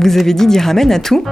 Vous avez dit dire Amen à tout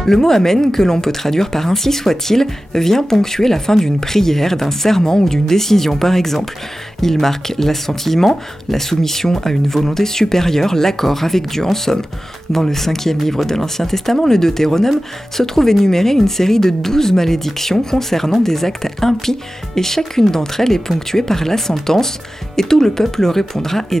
le mot Amen, que l'on peut traduire par ainsi soit-il, vient ponctuer la fin d'une prière, d'un serment ou d'une décision par exemple. Il marque l'assentiment, la soumission à une volonté supérieure, l'accord avec Dieu en somme. Dans le cinquième livre de l'Ancien Testament, le Deutéronome, se trouve énumérée une série de douze malédictions concernant des actes impies et chacune d'entre elles est ponctuée par la sentence et tout le peuple répondra et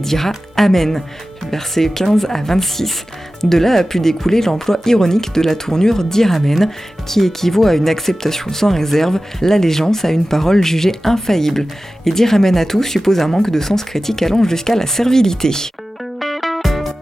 dira Amen versets 15 à 26. De là a pu découler l'emploi ironique de la tournure dire Amen, qui équivaut à une acceptation sans réserve, l'allégeance à une parole jugée infaillible. Et dire Amen à tout suppose un manque de sens critique allant jusqu'à la servilité.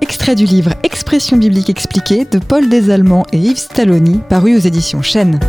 Extrait du livre Expression biblique expliquée de Paul Desallemands et Yves Stalloni, paru aux éditions Chênes.